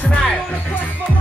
tonight.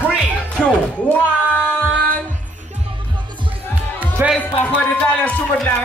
Three, two, one. Cześć, pochody dla